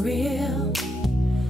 real.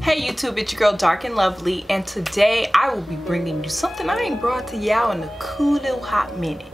Hey YouTube, it's your girl Dark and Lovely, and today I will be bringing you something I ain't brought to y'all in a cool little hot minute,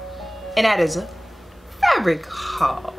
and that is a fabric haul.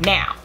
Now,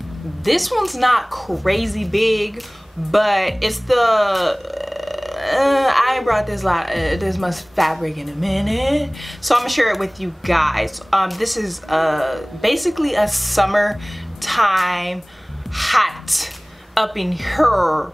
this one's not crazy big, but it's the uh, I ain't brought this lot uh, this much fabric in a minute so i'm gonna share it with you guys um this is uh basically a summertime hot up in her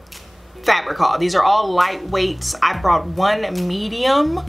fabric haul. These are all lightweights. I brought one medium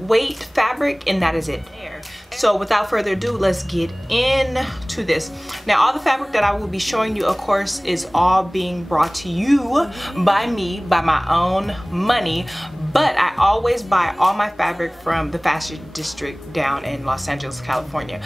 weight fabric and that is it. There. So without further ado let's get into this. Now all the fabric that i will be showing you of course is all being brought to you by me by my own money. But i always buy all my fabric from the fashion district down in los angeles california.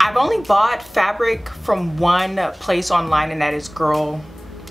I've only bought fabric from one place online and that is girl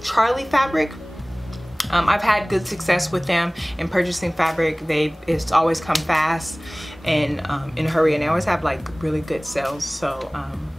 charlee fabric um, I've had good success with them in purchasing fabric. They it's always come fast and um, in a hurry and they always have like really good sales. So um,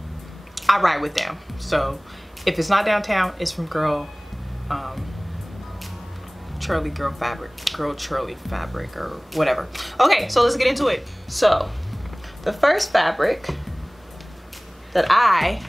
I ride with them. So if it's not downtown, it's from Girl um, Charlee Girl Fabric, Girl Charlee Fabric or whatever. Okay, so let's get into it. So the first fabric that I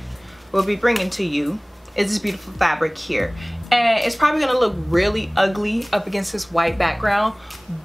will be bringing to you is this beautiful fabric here. And it's probably gonna look really ugly up against this white background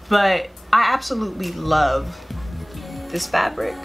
but I absolutely love this fabric.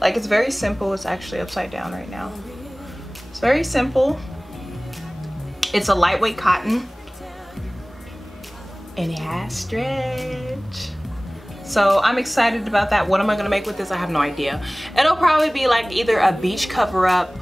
Like it's very simple. It's actually upside down right now. It's very simple. It's a lightweight cotton. And it has stretch. So I'm excited about that. What am I gonna make with this? I have no idea. It'll probably be like either a beach cover up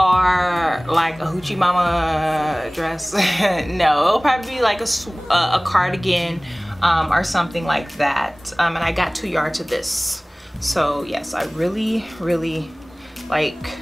or like a hoochie mama dress? No it'll probably be like a, a, cardigan um, or something like that. Um, and I got two yards of this. So yes I really really like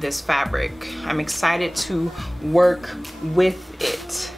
this fabric. I'm excited to work with it.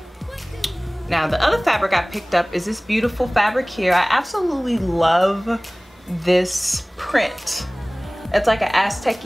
Now the other fabric I picked up is this beautiful fabric here. I absolutely love this print. It's like an Aztec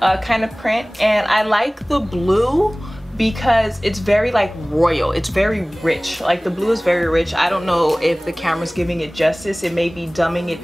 uh, kind of print. And I like the blue because it's very like royal. It's very rich. Like the blue is very rich. I don't know if the camera's giving it justice. It may be dumbing it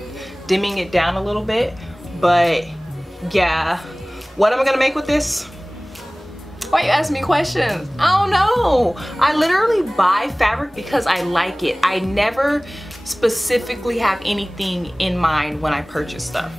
dimming it down a little bit. But yeah. What am I gonna make with this? Why you ask me questions? I don't know. I literally buy fabric because I like it. I never specifically have anything in mind when I purchase stuff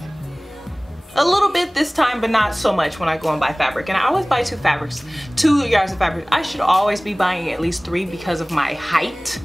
a little bit this time but not so much when I go and buy fabric. And I always buy two fabrics two yards of fabric. I should always be buying at least three because of my height.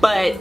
But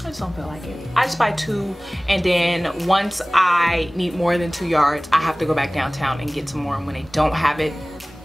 I just don't feel like it. I just buy two and then once I need more than two yards I have to go back downtown and get some more. And when they don't have it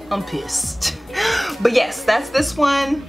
I'm pissed. But yes that's this one.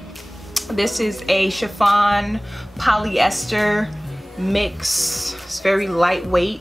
This is a chiffon polyester mix. It's very lightweight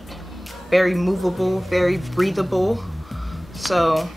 very movable, very breathable. So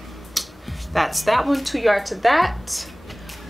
that's that one, two yards to that.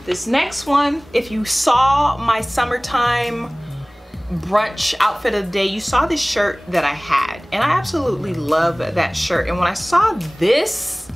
This next one, if you saw my summertime brunch outfit of the day, you saw this shirt that I had. And I absolutely love that shirt. And when I saw this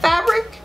fabric,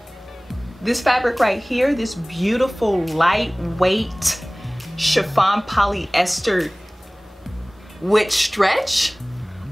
this fabric right here, this beautiful lightweight chiffon polyester with stretch,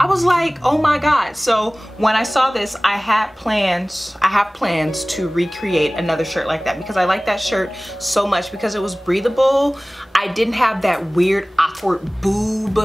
I was like, oh my God. So when I saw this, I had plans, I have plans to recreate another shirt like that because I like that shirt so much because it was breathable. I didn't have that weird awkward boob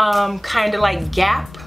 um, kind of like gap.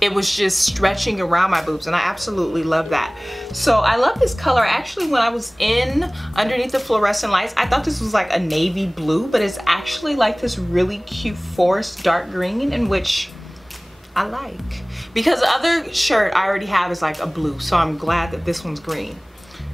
It was just stretching around my boobs and I absolutely love that. So I love this color. Actually, when I was in underneath the fluorescent lights, I thought this was like a navy blue, but it's actually like this really cute forest dark green in which I like. Because the other shirt I already have is like a blue, so I'm glad that this one's green.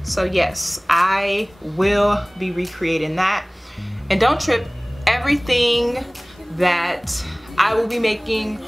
So yes, I will be recreating that. And don't trip, everything that I will be making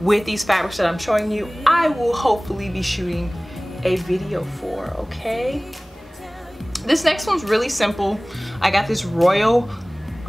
with these fabrics that I'm showing you, I will hopefully be shooting a video for, okay? This next one's really simple. I got this royal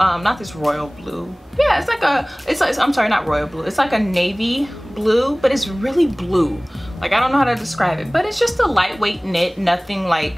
um not this royal blue yeah it's like a it's, it's i'm sorry not royal blue it's like a navy blue but it's really blue like i don't know how to describe it but it's just a lightweight knit nothing like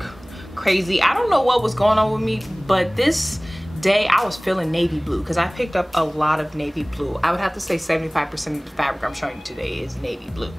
crazy. I don't know what was going on with me, but this day I was feeling navy blue because I picked up a lot of navy blue. I would have to say 75% of the fabric I'm showing you today is navy blue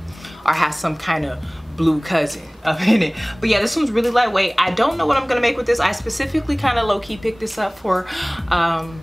or has some kind of blue cousin up in it. But yeah, this one's really lightweight. I don't know what I'm gonna make with this. I specifically kind of low-key picked this up for um,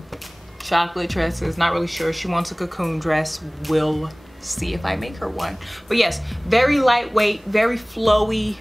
chocolate dresses. Not really sure. She wants a cocoon dress. We'll see if I make her one. But yes, very lightweight, very flowy.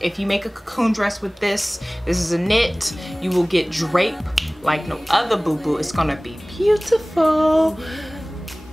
If you make a cocoon dress with this, this is a knit. You will get drape like no other boo-boo. It's gonna be beautiful.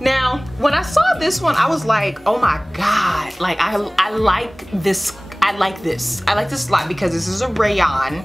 Now, when I saw this one, I was like, oh my God. Like, I, I like this, I like this. I like this a lot because this is a rayon.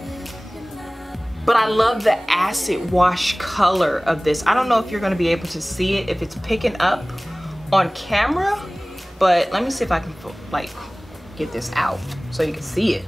But I love the acid wash color of this. I don't know if you're gonna be able to see it, if it's picking up on camera, but let me see if I can like get this out so you can see it.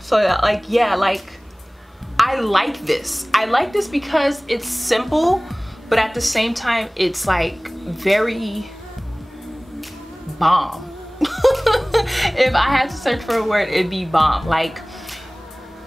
So like, yeah, like, I like this. I like this because it's simple, but at the same time it's like very bomb. If i had to search for a word it'd be bomb. Like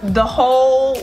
the whole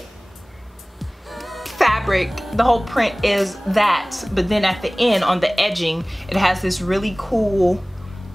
fabric the whole print is that but then at the end on the edging it has this really cool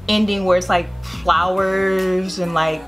ending where it's like flowers and like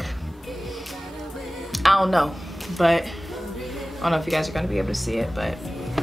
I don't know but I don't know if you guys are gonna be able to see it but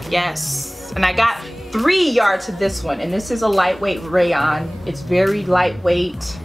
yes. And I got three yards to this one and this is a lightweight rayon. It's very lightweight.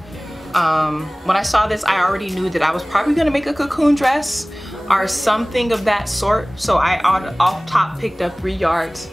Um, when I saw this I already knew that I was probably gonna make a cocoon dress or something of that sort so I off top picked up three yards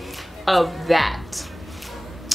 of that.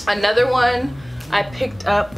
Another one I picked up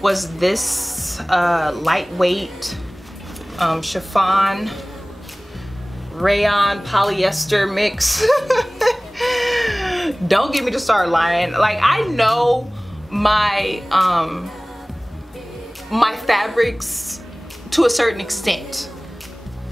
was this uh, lightweight um, chiffon rayon polyester mix don't get me to start lying. Like i know my um my fabrics to a certain extent.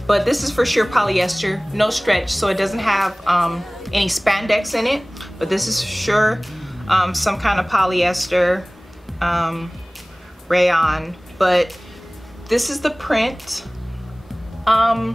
But this is for sure polyester no stretch so it doesn't have um any spandex in it. But this is sure um some kind of polyester um rayon. But this is the print. Um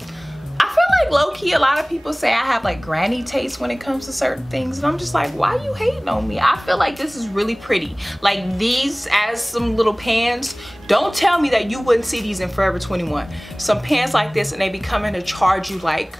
like low-key a lot of people say I have like granny taste when it comes to certain things and I'm just like why you hating on me? I feel like this is really pretty. Like these as some little pants don't tell me that you wouldn't see these in Forever 21 some pants like this and they be coming to charge you like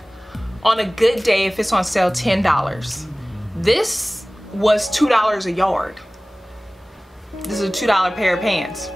on a good day if it's on sale $10 this was $2 a yard. This is a $2 pair of pants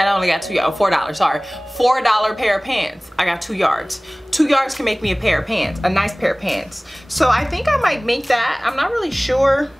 and I only got two yards, four dollars, sorry. Four dollar pair of pants. I got two yards. Two yards can make me a pair of pants, a nice pair of pants. So I think I might make that. I'm not really sure,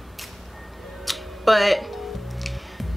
but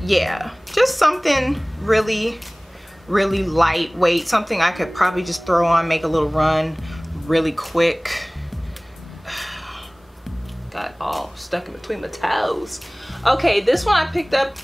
yeah, just something really, really lightweight. Something I could probably just throw on, make a little run really quick. Got all stuck in between my toes. Okay, this one I picked up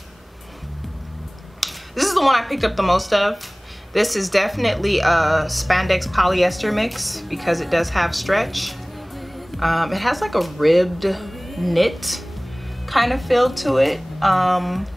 this is the one I picked up the most of. This is definitely a spandex polyester mix because it does have stretch. Um, it has like a ribbed knit kind of feel to it. Um,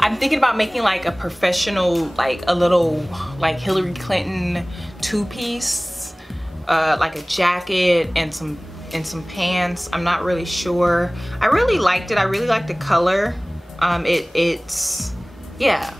I'm thinking about making like a professional, like a little like Hillary Clinton two-piece, uh, like a jacket and some and some pants. I'm not really sure. I really liked it. I really like the color. Um, it it's yeah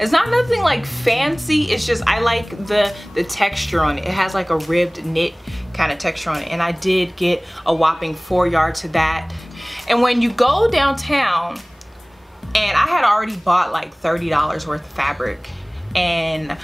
it's not nothing like fancy. It's just I like the, the texture on it. It has like a ribbed knit kind of texture on it. And I did get a whopping four yard to that. And when you go downtown, and I had already bought like $30 worth of fabric and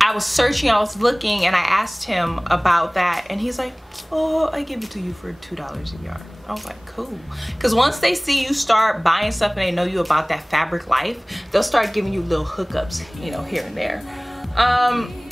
I was searching, I was looking and I asked him about that and he's like, oh, I give it to you for $2 a yard. I was like, cool. Because once they see you start buying stuff and they know you about that fabric life, they'll start giving you little hookups, you know, here and there. Um,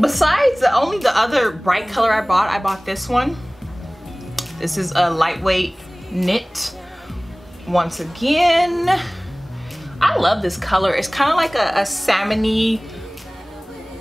besides, the only the other bright color I bought, I bought this one. This is a lightweight knit. Once again, I love this color. It's kind of like a, a salmony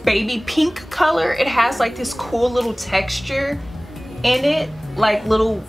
baby pink color. It has like this cool little texture in it, like little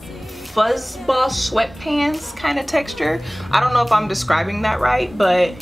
fuzzball sweatpants kind of texture. I don't know if I'm describing that right, but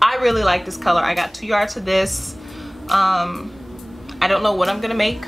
I really like this color. I got two yards of this. Um, I don't know what I'm gonna make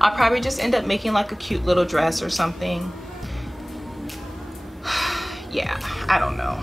I'll probably just end up making like a cute little dress or something. yeah, I don't know.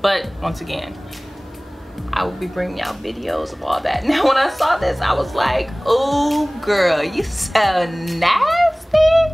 But once again, I will be bringing out videos of all that. Now, when I saw this, I was like, oh, girl, you so nasty.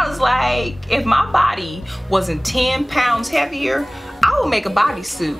I was like, if my body wasn't 10 pounds heavier, I would make a bodysuit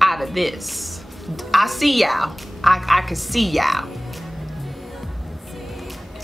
out of this. I see y'all. I, I can see y'all.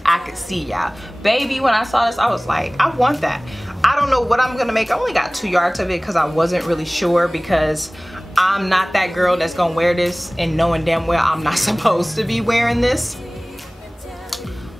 I could see y'all. Baby, when I saw this, I was like, I want that. I don't know what I'm gonna make. I only got two yards of it because I wasn't really sure because I'm not that girl that's gonna wear this and knowing damn well I'm not supposed to be wearing this.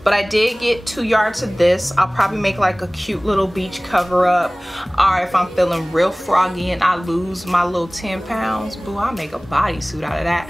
But I did get two yards of this. I'll probably make like a cute little beach cover up. Or if I'm feeling real froggy and I lose my little 10 pounds, boo, I'll make a bodysuit out of that.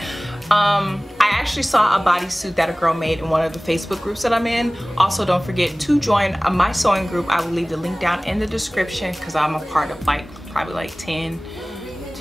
Um, I actually saw a bodysuit that a girl made in one of the Facebook groups that I'm in. Also, don't forget to join my sewing group. I will leave the link down in the description because I'm a part of like probably like 10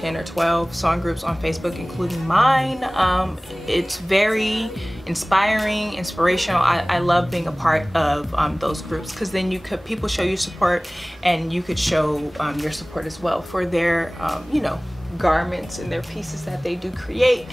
10 or 12 sewing groups on Facebook, including mine. Um, it's very inspiring, inspirational. I, I love being a part of um, those groups because then you could people show you support and you could show um, your support as well for their, um, you know, garments and their pieces that they do create.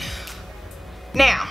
Now,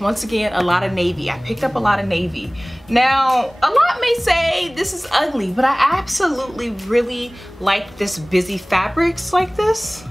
once again, a lot of navy. I picked up a lot of navy. Now, a lot may say this is ugly, but I absolutely really like this busy fabrics like this.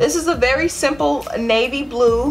This is a very simple navy blue.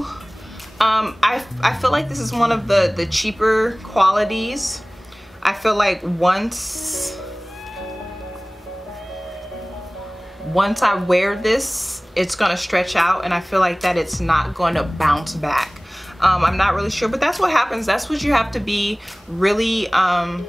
Um, I, I feel like this is one of the, the cheaper qualities. I feel like once, once I wear this, it's gonna stretch out and I feel like that it's not gonna bounce back. Um, I'm not really sure, but that's what happens. That's what you have to be really, um,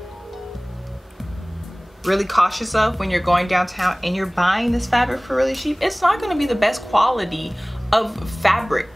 really cautious of when you're going downtown and you're buying this fabric for really cheap. It's not gonna be the best quality of fabric.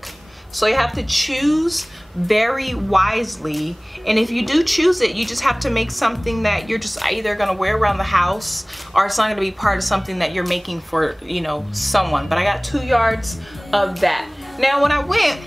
So you have to choose very wisely. And if you do choose it, you just have to make something that you're just either gonna wear around the house or it's not gonna be part of something that you're making for, you know, someone. But I got two yards of that. Now when I went,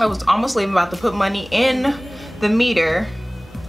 I was almost leaving about to put money in the meter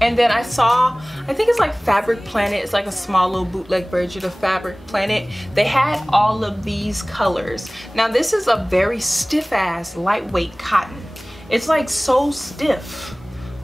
and then I saw, I think it's like Fabric Planet. It's like a small little bootleg version of Fabric Planet. They had all of these colors. Now this is a very stiff ass lightweight cotton. It's like so stiff.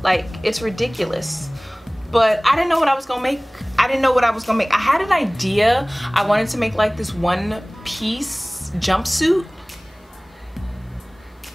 Like it's ridiculous. But I didn't know what I was gonna make. I didn't know what I was gonna make. I had an idea. I wanted to make like this one piece jumpsuit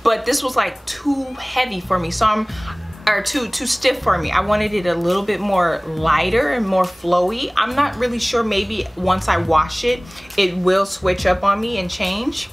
but this was like too heavy for me so i'm or too too stiff for me. I wanted it a little bit more lighter and more flowy. I'm not really sure maybe once I wash it, it will switch up on me and change.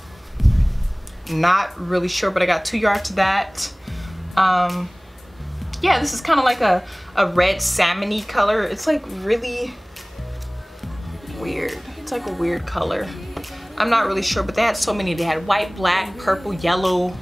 Not really sure, but I got two yards to that. Um, yeah, this is kind of like a, a red salmony color. It's like really weird. It's like a weird color. I'm not really sure, but they had so many. They had white, black, purple, yellow.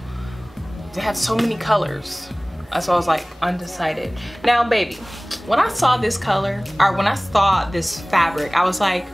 They had so many colors Uh, so I was like undecided. Now, baby, when I saw this color, or when I saw this fabric, I was like,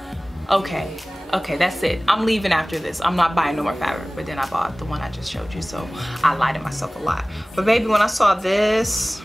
okay, okay, that's it. I'm leaving after this. I'm not buying no more fabric. But then I bought the one I just showed you, so I lied to myself a lot. But baby, when I saw this,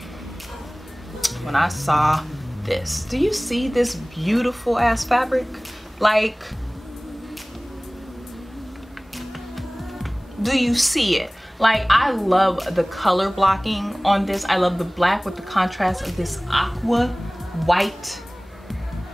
when I saw this, do you see this beautiful ass fabric? Like, do you see it? Like I love the color blocking on this. I love the black with the contrast of this aqua white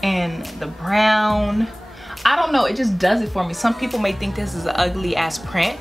and the brown. I don't know, it just does it for me. Some people may think this is an ugly ass print,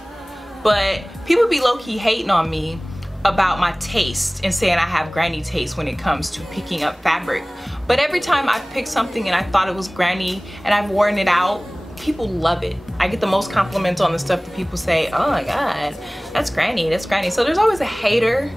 but people be low-key hating on me about my taste and saying I have granny taste when it comes to picking up fabric. But every time I pick something and I thought it was granny and I've worn it out, people love it. I get the most compliments on the stuff that people say, oh my God, that's granny, that's granny. So there's always a hater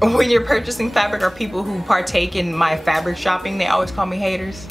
when you're purchasing fabric or people who partake in my fabric shopping, they always call me haters.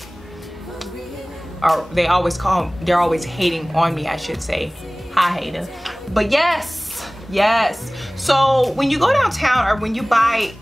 Or they always call, they're always hating on me, I should say. Hi hater. But yes, yes. So when you go downtown or when you buy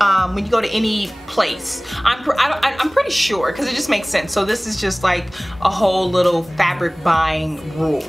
um, when you go to any place. I'm, I am pretty sure because it just makes sense. So this is just like a whole little fabric buying rule.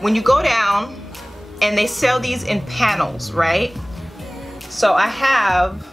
When you go down and they sell these in panels, right? So I have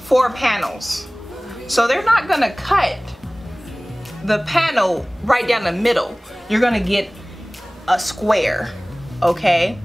four panels. So they're not gonna cut the panel right down the middle. You're gonna get a square, okay?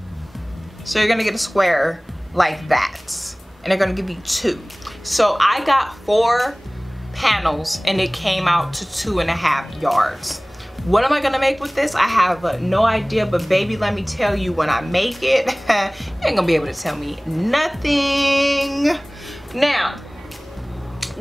So you're gonna get a square like that. And they're gonna give you two. So I got four panels and it came out to two and a half yards. What am I gonna make with this? I have uh, no idea, but baby, let me tell you when I make it, you ain't gonna be able to tell me nothing. Now,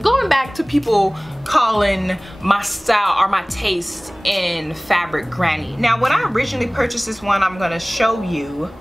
going back to people calling my style or my taste in fabric granny. Now, when I originally purchased this one, I'm gonna show you,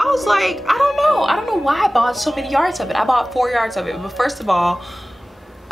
I was like, I don't know. I don't know why I bought so many yards of it. I bought four yards of it. But first of all,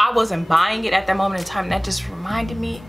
I wasn't buying it at that moment in time. That just reminded me,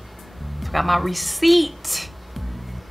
forgot my receipt.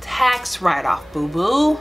Tax write-off, boo-boo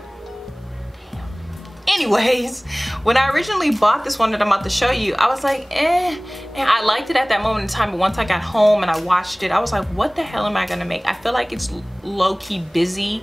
anyways when i originally bought this one that i'm about to show you i was like eh and i liked it at that moment in time but once i got home and i watched it i was like what the hell am i gonna make i feel like it's low-key busy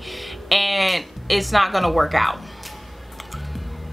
and it's not gonna work out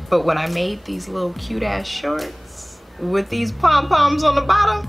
but when i made these little cute ass shorts with these pom-poms on the bottom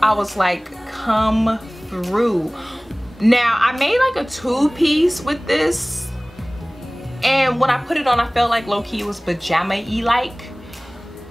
i was like come through. Now i made like a two piece with this and when I put it on I felt like low-key was pajama-y like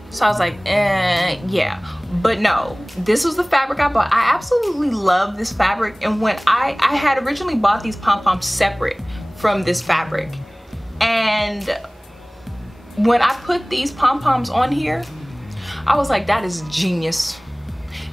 so I was like eh, yeah. But no this was the fabric I bought. I absolutely love this fabric and when I I had originally bought these pom-poms separate from this fabric and when I put these pom-poms on here I was like that is genius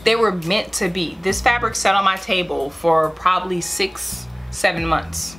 they were meant to be this fabric sat on my table for probably six seven months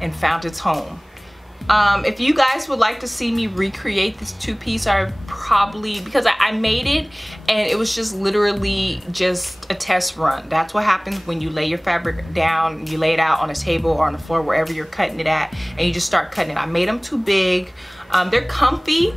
and found its home. Um, if you guys would like to see me recreate this two-piece, I probably, because I, I, made it and it was just literally just a test run. That's what happens when you lay your fabric down, you lay it out on a table or on the floor, wherever you're cutting it at, and you just start cutting it. I made them too big. Um, they're comfy,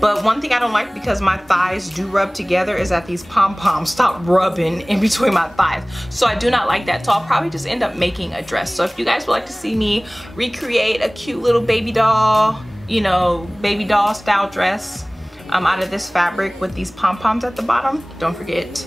but one thing I don't like because my thighs do rub together is that these pom-poms stop rubbing in between my thighs. So I do not like that. So I'll probably just end up making a dress. So if you guys would like to see me recreate a cute little baby doll, you know, baby doll style dress um, out of this fabric with these pom-poms at the bottom, don't forget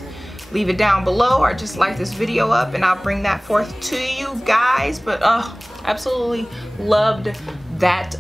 leave it down below or just like this video up and I'll bring that forth to you guys but oh absolutely loved that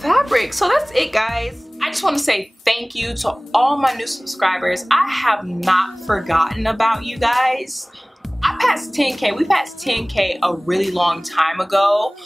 fabric so that's it guys I just want to say thank you to all my new subscribers. I have not forgotten about you guys. I passed 10k. We passed 10k a really long time ago,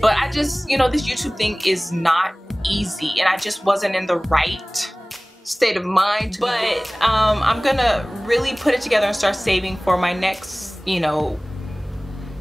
but I just, you know, this YouTube thing is not easy and I just wasn't in the right state of mind. But um, I'm gonna really put it together and start saving for my next, you know,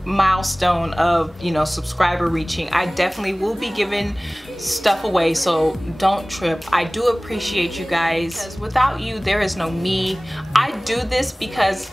milestone of you know subscriber reaching. I definitely will be giving stuff away so don't trip. I do appreciate you guys. Because without you there is no me. I do this because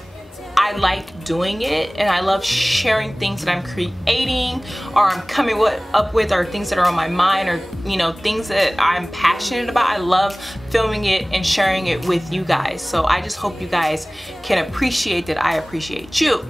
I like doing it and I love sharing things that I'm creating or I'm coming up with or things that are on my mind or you know things that I'm passionate about. I love filming it and sharing it with you guys. So I just hope you guys can appreciate that I appreciate you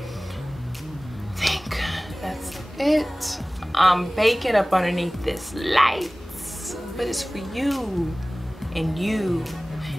it. Um, I'm baking up underneath this lights, but it's for you and you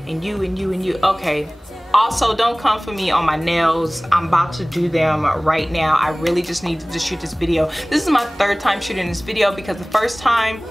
and you and you and you. Okay. Also, don't come for me on my nails. I'm about to do them right now. I really just needed to shoot this video. This is my third time shooting this video because the first time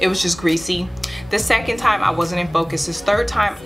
it was just greasy. The second time I wasn't in focus. This third time,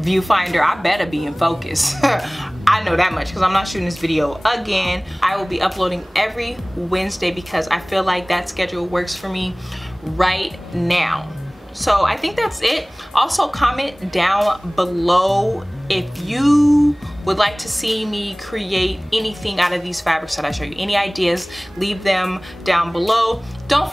viewfinder, I better be in focus. I know that much because I'm not shooting this video again. I will be uploading every Wednesday because I feel like that schedule works for me right now. So I think that's it. Also comment down below if you would like to see me create anything out of these fabrics that I show you. Any ideas, leave them down below. Don't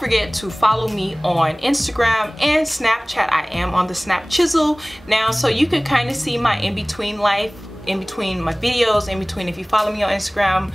forget to follow me on Instagram and Snapchat. I am on the Snap Chisel now so you can kind of see my in-between life in between my videos, in between if you follow me on Instagram.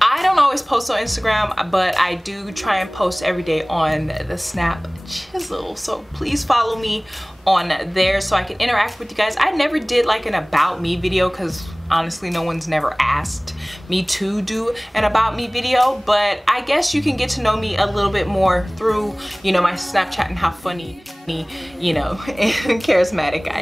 I don't always post on Instagram, but I do try and post every day on the Snap Chisel. So please follow me on there so I can interact with you guys. I never did like an about me video because honestly no one's never asked me to do an about me video but I guess you can get to know me a little bit more through you know my Snapchat and how funny you know and charismatic I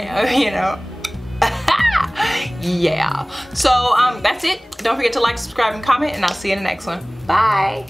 am you know. Yeah. So um that's it. Don't forget to like subscribe and comment and I'll see you in the next one. Bye